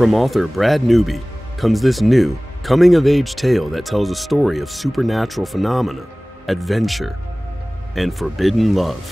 From author Brad Newby comes this new, coming of age tale that tells a story of supernatural phenomena, adventure, and forbidden love.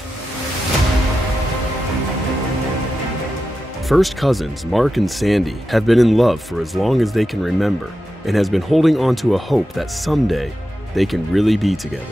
First cousins Mark and Sandy have been in love for as long as they can remember and has been holding on to a hope that someday they can really be together.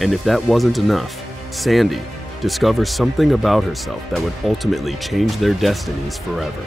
And if that wasn't enough, Sandy discovers something about herself that would ultimately change their destinies forever.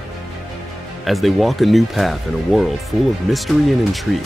As they walk a new path in a world full of mystery and intrigue,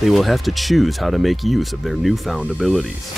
they will have to choose how to make use of their newfound abilities.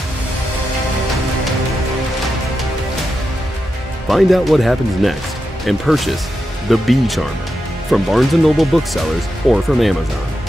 Find out what happens next and purchase The Bee Charmer from Barnes & Noble booksellers or from Amazon.